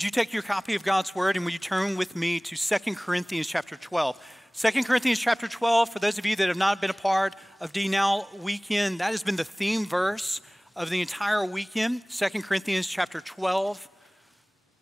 would you take your copy of God's Word and would you turn with me to 2 Corinthians chapter 12? 2 Corinthians chapter 12, for those of you that have not been a part of D Now weekend, that has been the theme verse of the entire weekend. 2 Corinthians chapter 12,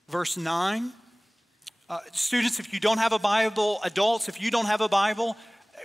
verse 9. Uh, students, if you don't have a Bible, adults, if you don't have a Bible,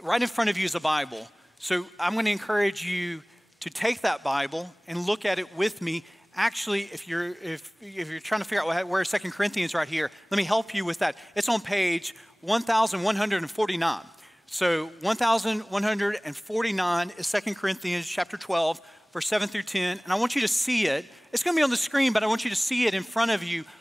right in front of you is a Bible. So I'm going to encourage you to take that Bible and look at it with me. Actually, if you're, if, if you're trying to figure out where Second Corinthians right here, let me help you with that. It's on page 1149. So 1149 is Second Corinthians chapter 12, verse 7 through 10. And I want you to see it. It's going to be on the screen, but I want you to see it in front of you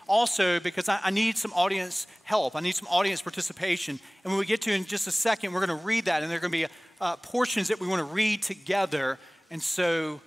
also because I, I need some audience help. I need some audience participation. And when we get to in just a second, we're going to read that, and there are going to be uh, portions that we want to read together. And so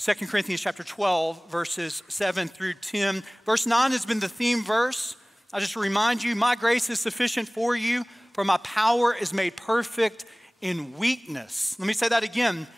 2 Corinthians chapter 12, verses 7 through 10. Verse 9 has been the theme verse. I just remind you, my grace is sufficient for you, for my power is made perfect in weakness. Let me say that again.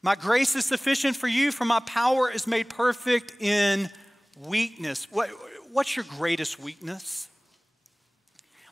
My grace is sufficient for you, for my power is made perfect in weakness. What, what's your greatest weakness?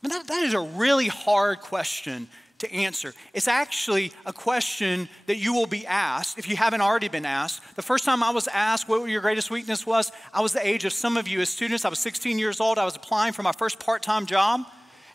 I mean, that, that is a really hard question to answer. It's actually a question that you will be asked if you haven't already been asked. The first time I was asked what your greatest weakness was, I was the age of some of you as students. I was 16 years old. I was applying for my first part time job.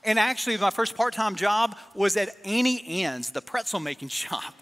And actually, my first part time job was at Auntie Anne's, the pretzel making shop.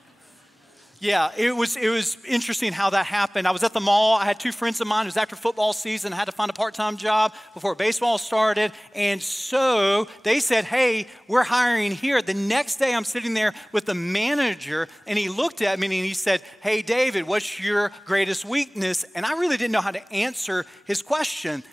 Yeah, it was, it was interesting how that happened. I was at the mall. I had two friends of mine. It was after football season. I had to find a part time job before baseball started. And so they said, Hey, we're hiring here. The next day, I'm sitting there with the manager, and he looked at me and he said, Hey, David, what's your greatest weakness? And I really didn't know how to answer his question.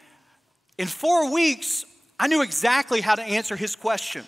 In four weeks, I knew exactly how to answer his question.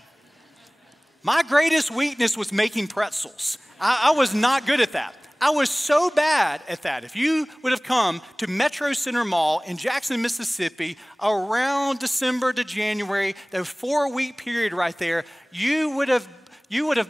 My greatest weakness was making pretzels. I, I was not good at that. I was so bad at that. If you would have come to Metro Center Mall in Jackson, Mississippi around December to January, that four week period right there, you would have, you would have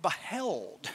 beheld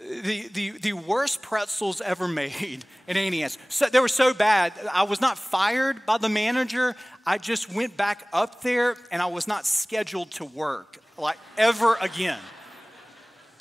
the, the, the worst pretzels ever made in Auntie Anne's. So, they were so bad, I was not fired by the manager. I just went back up there and I was not scheduled to work like ever again.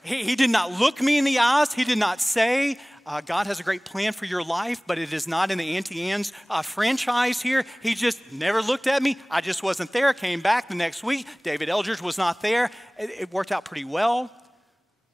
He, he did not look me in the eyes. He did not say, uh, God has a great plan for your life, but it is not in the Auntie Anne's uh, franchise here. He just never looked at me. I just wasn't there. Came back the next week. David Eldridge was not there. It, it worked out pretty well.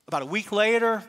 About a week later,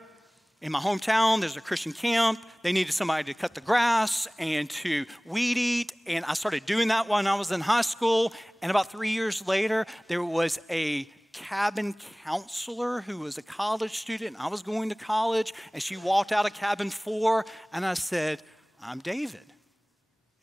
in my hometown, there's a Christian camp. They needed somebody to cut the grass and to weed eat. And I started doing that when I was in high school. And about three years later, there was a cabin counselor who was a college student. I was going to college, and she walked out of cabin four, and I said, I'm David.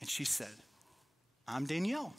And she said, I'm Danielle.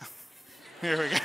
Here we go.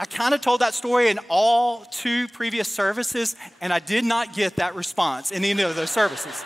I kind of told that story in all two previous services, and I did not get that response in any of those services.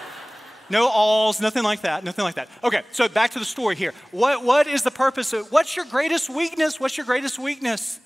No alls, nothing like that, nothing like that. Okay, so back to the story here. What, what is the purpose of, what's your greatest weakness? What's your greatest weakness?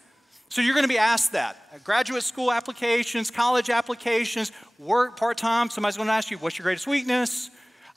So you're going to be asked that. Graduate school applications, college applications, work part time. Somebody's going to ask you, what's your greatest weakness?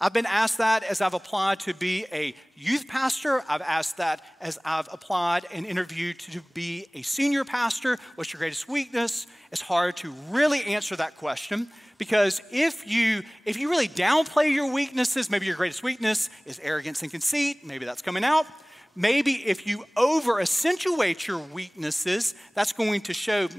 I've been asked that as I've applied to be a youth pastor. I've asked that as I've applied and interviewed to be a senior pastor. What's your greatest weakness? It's hard to really answer that question because if you if you really downplay your weaknesses maybe your greatest weakness is arrogance and conceit maybe that's coming out maybe if you over accentuate your weaknesses that's going to show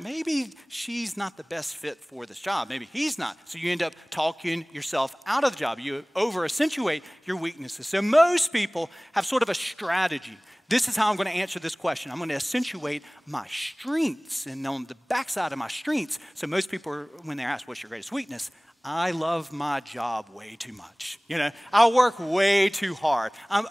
maybe she's not the best fit for this job maybe he's not so you end up talking yourself out of the job you over accentuate your weaknesses so most people have sort of a strategy this is how I'm going to answer this question. I'm going to accentuate my strengths and on the backside of my strengths. So most people, when they're asked, "What's your greatest weakness?" I love my job way too much. You know, I work way too hard. I'm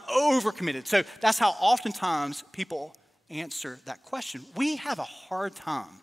overcommitted. So that's how oftentimes people answer that question. We have a hard time.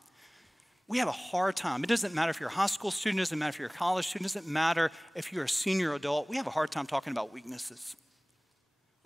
We have a hard time. It doesn't matter if you're a high school student, it doesn't matter if you're a college student, it doesn't matter if you're a senior adult. We have a hard time talking about weaknesses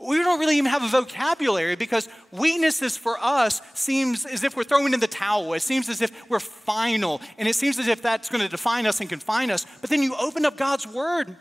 we don't really even have a vocabulary because weaknesses for us seems as if we're throwing in the towel. It seems as if we're final, and it seems as if that's going to define us and confine us. But then you open up God's Word,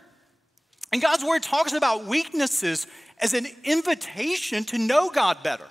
And God's word talks about weaknesses as an invitation to know God better,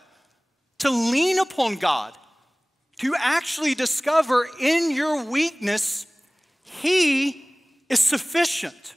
to lean upon God, to actually discover in your weakness, He is sufficient.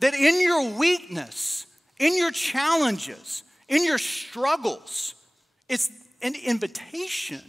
That in your weakness, in your challenges, in your struggles, it's an invitation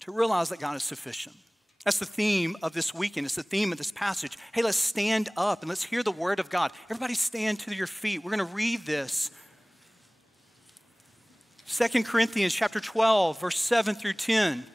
to realize that God is sufficient. That's the theme of this weekend. It's the theme of this passage. Hey, let's stand up and let's hear the word of God. Everybody stand to your feet. We're going to read this. 2 Corinthians chapter 12, verse 7 through 10.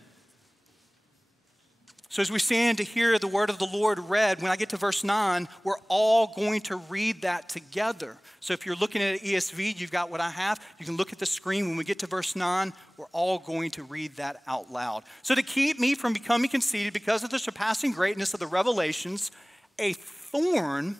So, as we stand to hear the word of the Lord read, when I get to verse 9, we're all going to read that together. So, if you're looking at ESV, you've got what I have. You can look at the screen. When we get to verse 9, we're all going to read that out loud. So, to keep me from becoming conceited because of the surpassing greatness of the revelations, a thorn,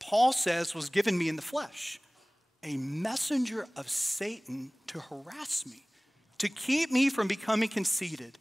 Paul says, was given me in the flesh, a messenger of Satan to harass me, to keep me from becoming conceited.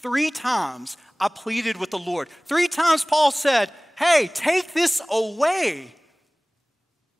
Three times I pleaded with the Lord. Three times Paul said, Hey, take this away.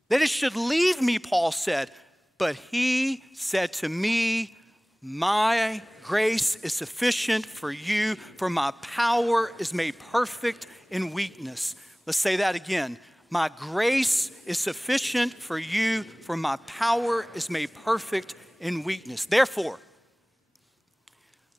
That it should leave me, Paul said. But he said to me, My grace is sufficient for you, for my power is made perfect in weakness. Let's say that again. My grace is sufficient for you, for my power is made perfect in weakness. Therefore,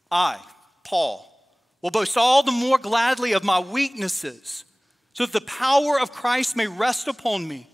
I, Paul, will boast all the more gladly of my weaknesses, so that the power of Christ may rest upon me.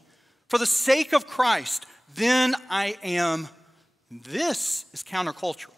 For the sake of Christ, then I am. This is countercultural.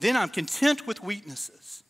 Then I'm content with weaknesses,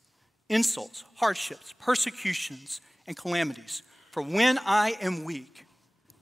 insults, hardships, persecutions, and calamities. For when I am weak,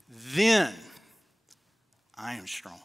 then I am strong.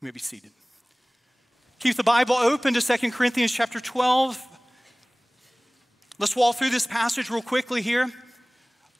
You may be seated. Keep the Bible open to 2 Corinthians chapter 12. Let's walk through this passage real quickly here.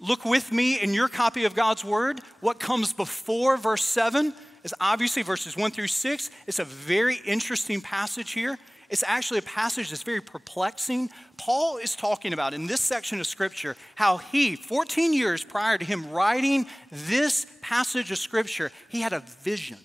Look with me in your copy of God's Word. What comes before verse 7 is obviously verses 1 through 6. It's a very interesting passage here. It's actually a passage that's very perplexing. Paul is talking about in this section of Scripture how he, 14 years prior to him writing this passage of Scripture, he had a vision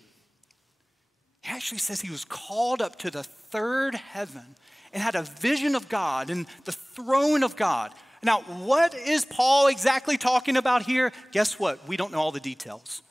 he actually says he was called up to the third heaven and had a vision of God and the throne of God. Now, what is Paul exactly talking about here? Guess what? We don't know all the details.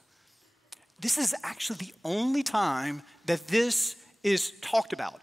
This is actually the only time that this is talked about.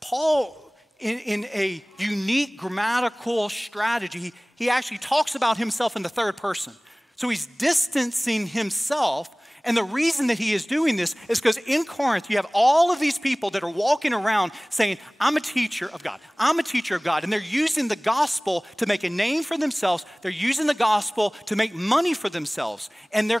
Paul, in, in a unique grammatical strategy, he actually talks about himself in the third person. So he's distancing himself and the reason that he is doing this is because in Corinth, you have all of these people that are walking around saying, I'm a teacher of God. I'm a teacher of God. And they're using the gospel to make a name for themselves. They're using the gospel to make money for themselves. And their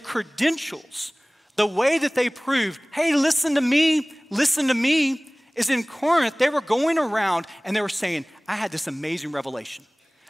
credentials, the way that they prove, hey, listen to me, listen to me, is in Corinth, they were going around and they were saying, I had this amazing revelation.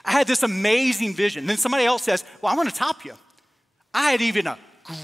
I had this amazing vision. then somebody else says, Well, I want to top you. I had even a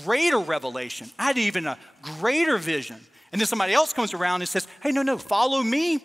greater revelation. I had even a greater vision. And then somebody else comes around and says, Hey, no, no, follow me.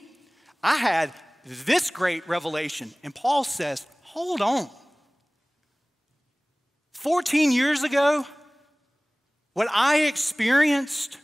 I had this great revelation. And Paul says, Hold on. 14 years ago, what I experienced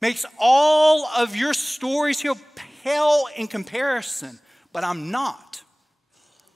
makes all of your stories here pale in comparison, but I'm not.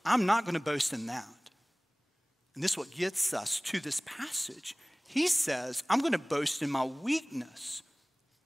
I'm not going to boast in that. And this is what gets us to this passage he says, I'm going to boast in my weakness.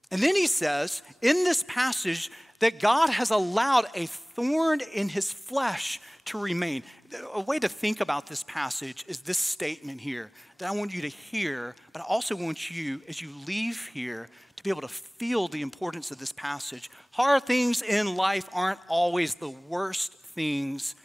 And then he says in this passage that God has allowed a thorn in his flesh to remain. A way to think about this passage is this statement here that I want you to hear, but I also want you, as you leave here, to be able to feel the importance of this passage. Hard things in life aren't always the worst things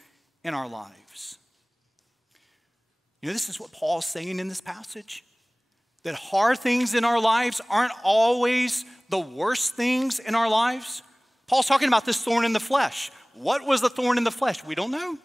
in our lives. You know, this is what Paul's saying in this passage that hard things in our lives aren't always the worst things in our lives? Paul's talking about this thorn in the flesh. What was the thorn in the flesh? We don't know.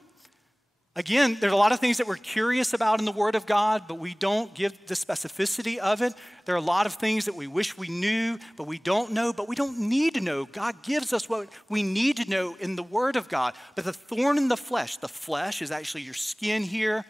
Again, there's a lot of things that we're curious about in the Word of God, but we don't give the specificity of it. There are a lot of things that we wish we knew, but we don't know, but we don't need to know. God gives us what we need to know in the Word of God. But the thorn in the flesh, the flesh is actually your skin here,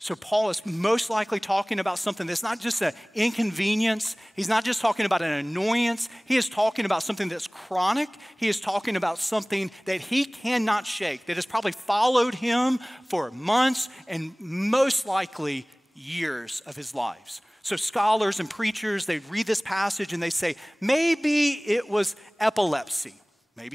So, Paul is most likely talking about something that's not just an inconvenience. He's not just talking about an annoyance. He is talking about something that's chronic. He is talking about something that he cannot shake, that has probably followed him for months and most likely years of his lives. So, scholars and preachers, they read this passage and they say, maybe it was epilepsy. Maybe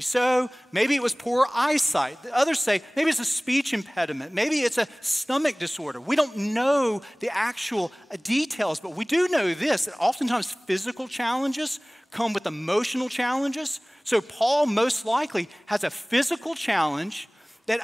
so. Maybe it was poor eyesight. The others say maybe it's a speech impediment. Maybe it's a stomach disorder. We don't know the actual uh, details, but we do know this that oftentimes physical challenges come with emotional challenges. So, Paul most likely has a physical challenge that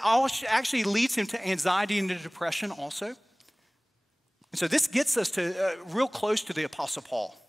actually leads him to anxiety and to depression also. And so, this gets us to uh, real close to the Apostle Paul.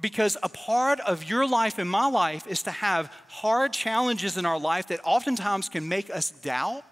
Because a part of your life and my life is to have hard challenges in our life that oftentimes can make us doubt,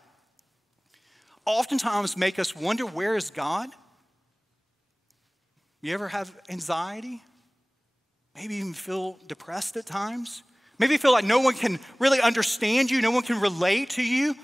oftentimes make us wonder where is God? You ever have anxiety? Maybe even feel depressed at times? Maybe feel like no one can really understand you, no one can relate to you.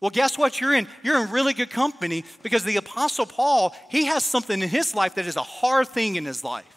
Well, guess what? You're in, you're in really good company because the Apostle Paul, he has something in his life that is a hard thing in his life.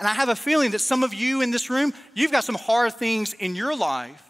And I have a feeling that some of you in this room, you've got some hard things in your life.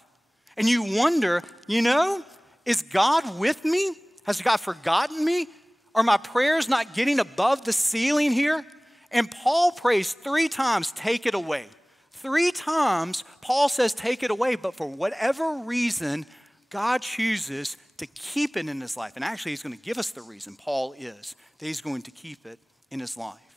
And you wonder, you know, is God with me? Has God forgotten me? Are my prayers not getting above the ceiling here? And Paul prays three times, take it away. Three times, Paul says, take it away, but for whatever reason, God chooses to keep it in his life. And actually, he's going to give us the reason, Paul is, that he's going to keep it in his life.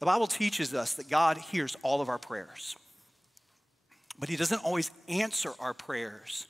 The Bible teaches us that God hears all of our prayers, but He doesn't always answer our prayers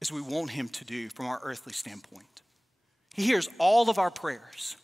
as we want Him to do from our earthly standpoint. He hears all of our prayers.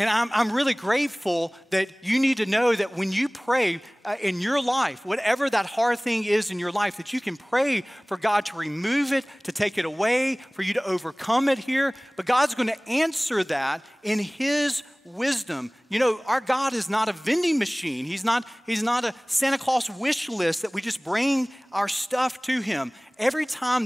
And I'm, I'm really grateful that you need to know that when you pray uh, in your life, whatever that hard thing is in your life, that you can pray for God to remove it, to take it away, for you to overcome it here. But God's going to answer that in His wisdom. You know, our God is not a vending machine. He's not, he's not a Santa Claus wish list that we just bring our stuff to Him. Every time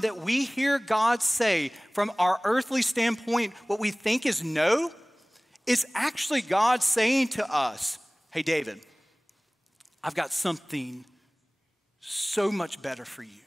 that we hear God say, from our earthly standpoint, what we think is no, it's actually God saying to us, Hey, David, I've got something so much better for you.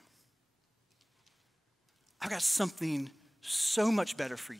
I've got something so much better for you.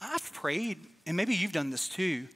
I've prayed, and maybe you've done this too.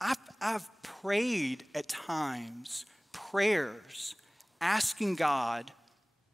I've, I've prayed at times prayers asking God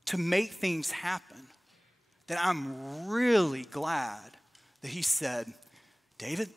to make things happen that I'm really glad that He said, David,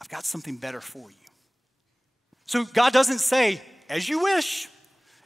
I've got something better for you. So God doesn't say, as you wish,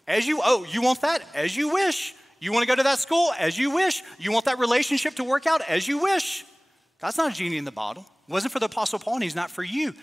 as you, oh, you want that? As you wish. You want to go to that school? As you wish. You want that relationship to work out? As you wish. God's not a genie in the bottle. It wasn't for the Apostle Paul, and he's not for you.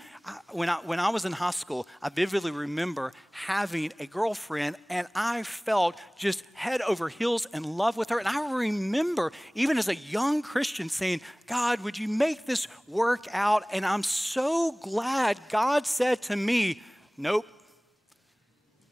When, I, when I was in high school, I vividly remember having a girlfriend, and I felt just head over heels in love with her. And I remember, even as a young Christian, saying, God, would you make this work out? And I'm so glad God said to me, Nope,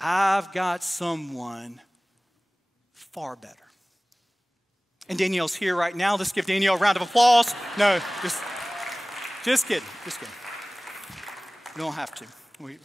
I've got someone far better. And Danielle's here right now. Let's give Danielle a round of applause. No, just, just kidding. Just kidding. Don't have to. We,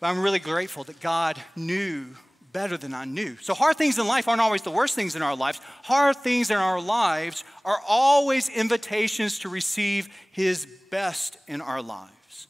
but I'm really grateful that God knew better than I knew. So, hard things in life aren't always the worst things in our lives. Hard things in our lives are always invitations to receive His best in our lives.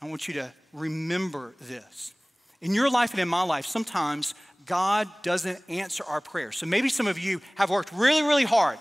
I want you to remember this. In your life and in my life, sometimes God doesn't answer our prayers. So maybe some of you have worked really, really hard.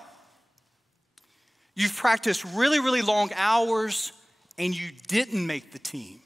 You've practiced really, really long hours and you didn't make the team.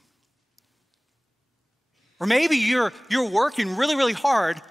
Or maybe you're, you're working really, really hard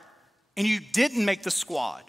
and you didn't make the squad.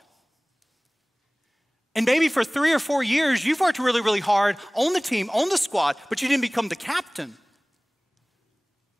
And maybe for three or four years, you've worked really, really hard on the team, on the squad, but you didn't become the captain.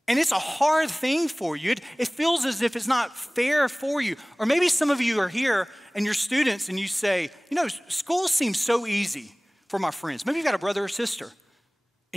And it's a hard thing for you. It, it, feels as if it's not fair for you. Or maybe some of you are here and you're students and you say, you know, school seems so easy for my friends. Maybe you've got a brother or sister.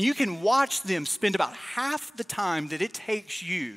And you can watch them spend about half the time that it takes you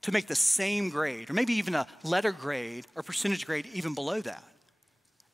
to make the same grade, or maybe even a letter grade or percentage grade even below that.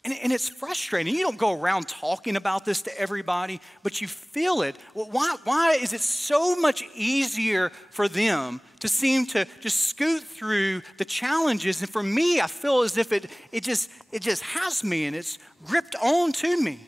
And, and it's frustrating. You don't go around talking about this to everybody, but you feel it. Why, why is it so much easier for them to seem to just scoot through the challenges? And for me, I feel as if it, it, just, it just has me and it's gripped on to me.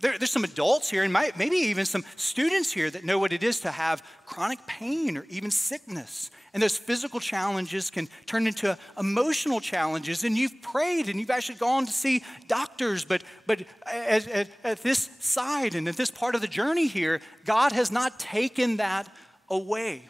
There, there's some adults here, and maybe even some students here that know what it is to have chronic pain or even sickness. And those physical challenges can turn into uh, emotional challenges. And you've prayed and you've actually gone to see doctors. But, but at, at, at this side and at this part of the journey here, God has not taken that away.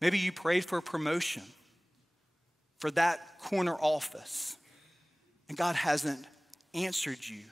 Maybe you prayed for a promotion for that corner office, and God hasn't answered you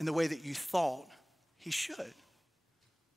in the way that you thought He should.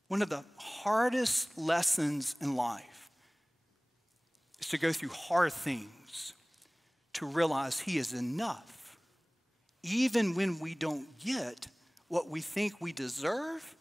One of the hardest lessons in life is to go through hard things to realize He is enough, even when we don't get what we think we deserve,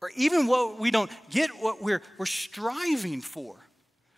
or even what we don't get what we're, we're striving for.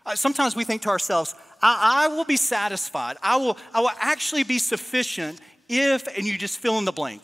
Uh, sometimes we think to ourselves, I, I will be satisfied. I will, I will actually be sufficient if, and you just fill in the blank.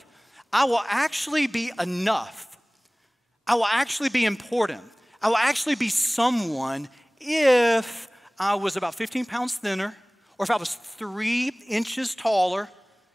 I will actually be enough. I will actually be important. I will actually be someone if I was about 15 pounds thinner, or if I was three inches taller,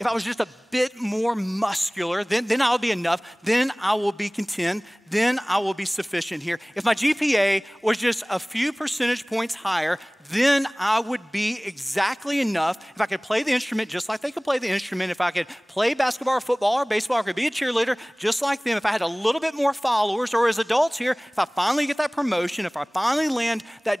if I was just a bit more muscular, then, then I'll be enough. Then I will be content. Then I will be sufficient here. If my GPA was just a few percentage points higher, then I would be exactly enough. If I could play the instrument just like they could play the instrument, if I could play basketball or football or baseball, or could be a cheerleader just like them, if I had a little bit more followers, or as adults here, if I finally get that promotion, if I finally land that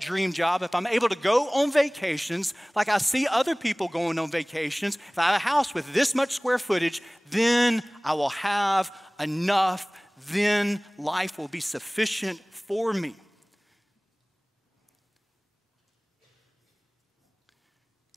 dream job, if I'm able to go on vacations like I see other people going on vacations, if I have a house with this much square footage, then I will have enough. Then life will be sufficient for me.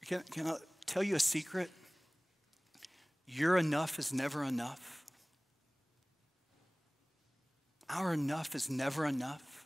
Can, can I tell you a secret? Your enough is never enough. Our enough is never enough.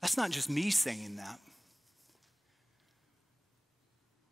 That's not just me saying that.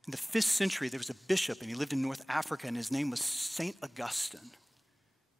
In the fifth century, there was a bishop, and he lived in North Africa, and his name was St. Augustine.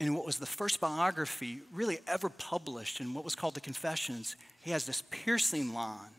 And in what was the first biography really ever published in what was called the Confessions, he has this piercing line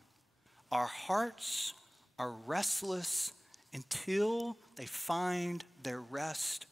Our hearts are restless until they find their rest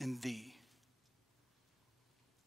in thee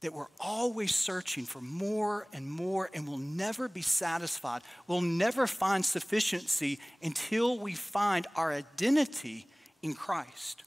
that we're always searching for more and more and will never be satisfied. We'll never find sufficiency until we find our identity in Christ.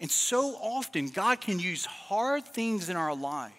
And so often, God can use hard things in our lives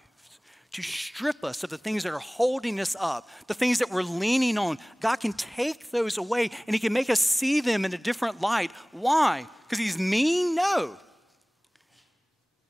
to strip us of the things that are holding us up, the things that we're leaning on. God can take those away and He can make us see them in a different light. Why? Because He's mean? No.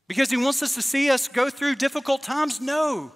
Because he wants us to see us go through difficult times? No.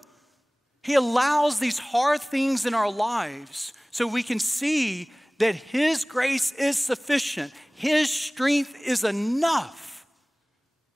He allows these hard things in our lives so we can see that his grace is sufficient, his strength is enough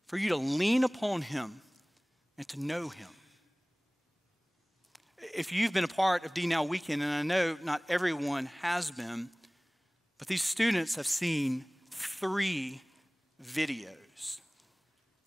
for you to lean upon him and to know him. If you've been a part of D Now Weekend, and I know not everyone has been, but these students have seen three videos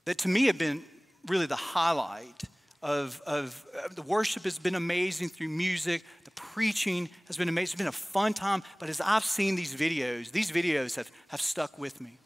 that to me have been really the highlight of, of, of, the worship has been amazing through music. The preaching has been amazing. It's been a fun time. But as I've seen these videos, these videos have, have stuck with me.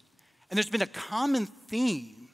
And there's been a common theme.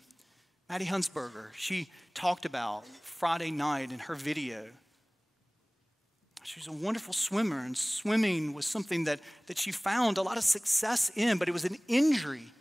Maddie Hunsberger, she talked about Friday night in her video. She's a wonderful swimmer, and swimming was something that, that she found a lot of success in, but it was an injury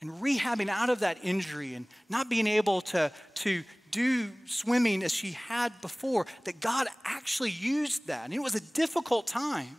and rehabbing out of that injury and not being able to, to do swimming as she had before, that God actually used that. And it was a difficult time.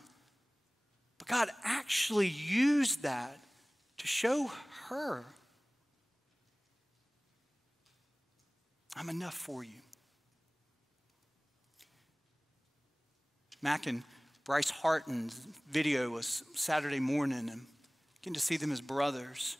But God actually used that to show her I'm enough for you. Mac and Bryce Harton's video was Saturday morning, and getting to see them as brothers.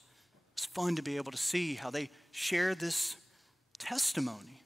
It's fun to be able to see how they share this testimony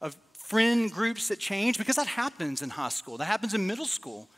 of friend groups that change because that happens in high school, that happens in middle school.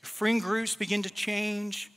Your friend groups begin to change.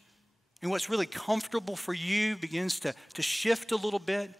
and what's really comfortable for you begins to, to shift a little bit.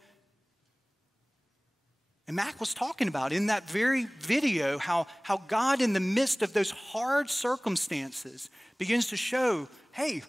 And Mac was talking about in that very video how, how God, in the midst of those hard circumstances, begins to show hey,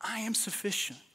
I am sufficient.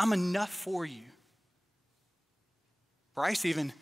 I'm enough for you. Bryce even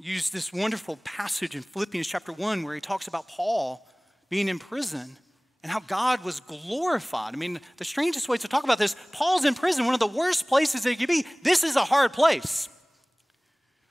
used this wonderful passage in Philippians chapter 1 where he talks about Paul being in prison and how God was glorified. I mean, the strangest way to talk about this Paul's in prison, one of the worst places that you could be. This is a hard place.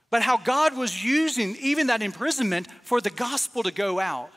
But how God was using even that imprisonment for the gospel to go out.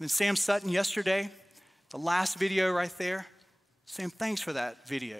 And Sam Sutton yesterday, the last video right there, Sam, thanks for that video.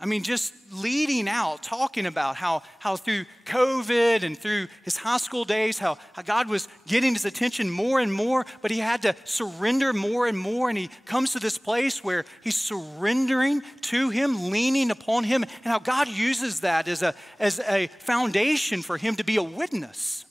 I mean, just leading out, talking about how, how through COVID and through his high school days, how, how God was getting his attention more and more, but he had to surrender more and more. And he comes to this place where he's surrendering to him, leaning upon him, and how God uses that as a, as a foundation for him to be a witness.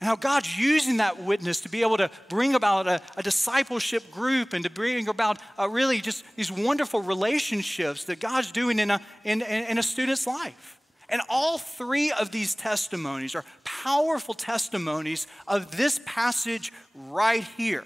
And how God's using that witness to be able to bring about a, a discipleship group and to bring about uh, really just these wonderful relationships that God's doing in a, in, in a student's life. And all three of these testimonies are powerful testimonies of this passage right here.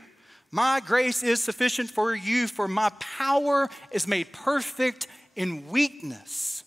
My grace is sufficient for you, for my power is made perfect in weakness.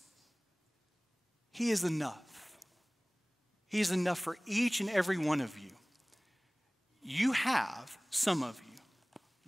He is enough. He's enough for each and every one of you. You have, some of you,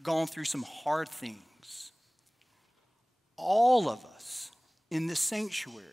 gone through some hard things. All of us in this sanctuary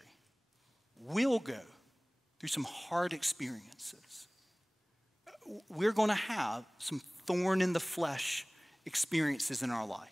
will go through some hard experiences. We're going to have some thorn in the flesh experiences in our life.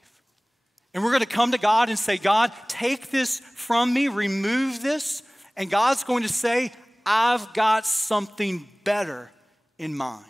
And we're going to come to God and say, God, take this from me, remove this. And God's going to say, I've got something better in mind.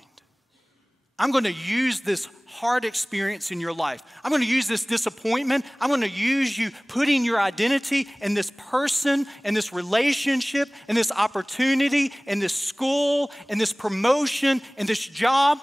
I'm going to use this hard experience in your life. I'm going to use this disappointment. I'm going to use you putting your identity in this person, and this relationship, and this opportunity, and this school, and this promotion, and this job.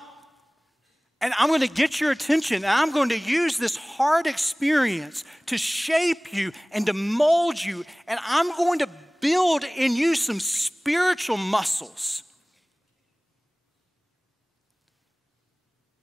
And I'm going to get your attention. And I'm going to use this hard experience to shape you and to mold you. And I'm going to build in you some spiritual muscles.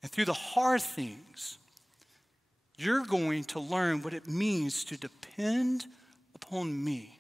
And through the hard things, you're going to learn what it means to depend upon me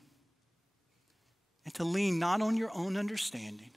and to lean not on your own understanding,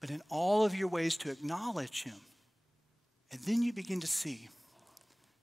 but in all of your ways to acknowledge Him. And then you begin to see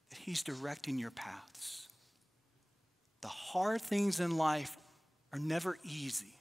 that He's directing your paths. The hard things in life are never easy,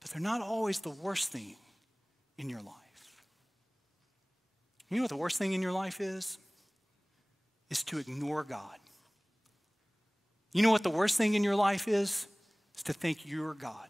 but they're not always the worst thing in your life. You know what the worst thing in your life is? Is to ignore God. You know what the worst thing in your life is? Is to think you're God.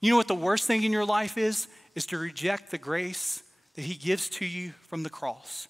You know what the worst thing in your life is? Is to reject the grace that He gives to you from the cross.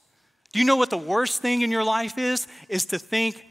Do you know what the worst thing in your life is? Is to think,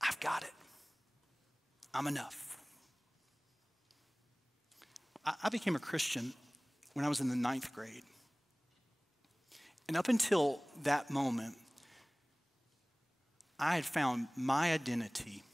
I've got it. I'm enough. I became a Christian when I was in the ninth grade. And up until that moment, I had found my identity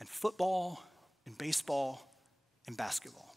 in football, in baseball, and basketball.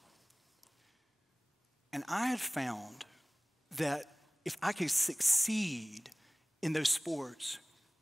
And I had found that if I could succeed in those sports,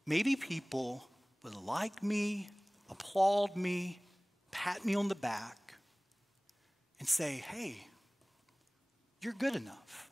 maybe people would like me, applaud me, pat me on the back, and say, hey, you're good enough.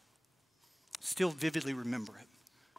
Still vividly remember it.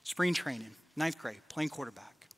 Spring training, ninth grade, playing quarterback.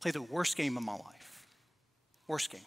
Play the worst game of my life. Worst game.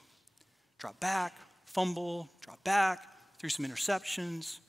Drop back, fumble, drop back, threw some interceptions.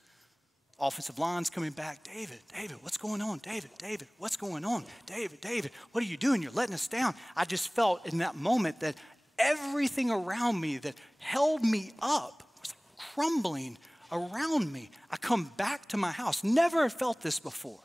Offensive line's coming back. David, David, what's going on? David, David, what's going on? David, David, what are you doing? You're letting us down. I just felt in that moment that everything around me that held me up was crumbling around me. I come back to my house. Never had felt this before.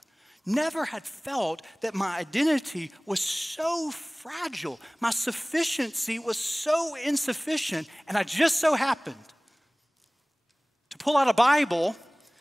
Never had felt that my identity was so fragile. My sufficiency was so insufficient. And I just so happened to pull out a Bible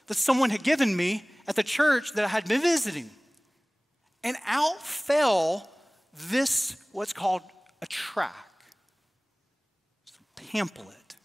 that someone had given me at the church that I had been visiting. And out fell this, what's called a a pamphlet.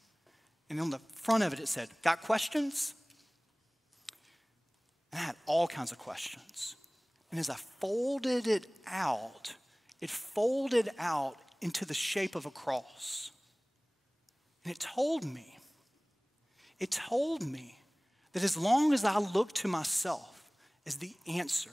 And on the front of it, it said, Got questions? And I had all kinds of questions. And as I folded it out, it folded out into the shape of a cross. And it told me, it told me that as long as I look to myself as the answer,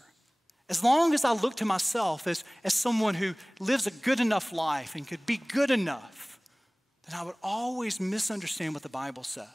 as long as I look to myself as, as someone who lives a good enough life and could be good enough, that I would always misunderstand what the Bible says.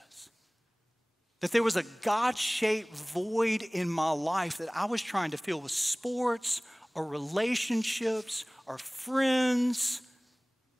That there was a God shaped void in my life that I was trying to fill with sports or relationships or friends,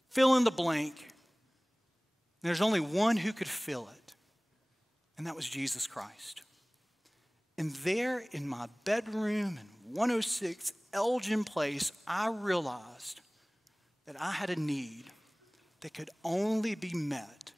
fill in the blank. And there's only one who could fill it, and that was Jesus Christ. And there in my bedroom in 106 Elgin Place, I realized that I had a need that could only be met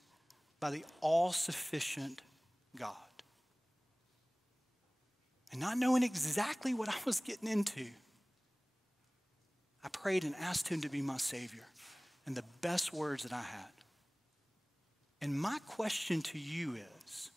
by the all sufficient God. And not knowing exactly what I was getting into, I prayed and asked Him to be my Savior in the best words that I had. And my question to you is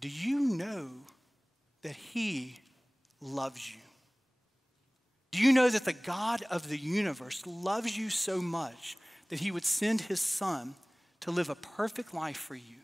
do you know that He loves you? Do you know that the God of the universe loves you so much that He would send His Son to live a perfect life for you,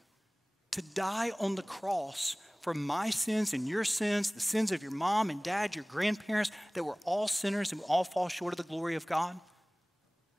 to die on the cross for my sins and your sins, the sins of your mom and dad, your grandparents, that we're all sinners and we all fall short of the glory of God?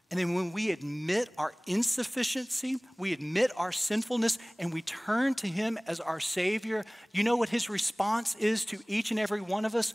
And then when we admit our insufficiency, we admit our sinfulness, and we turn to Him as our Savior, you know what His response is to each and every one of us?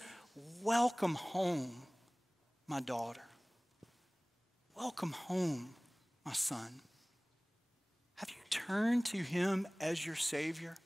Welcome home, my daughter. Welcome home, my son. Have you turned to Him as your Savior?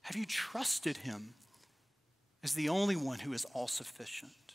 Have you trusted Him as the only one who is all sufficient?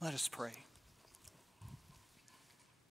Let us pray.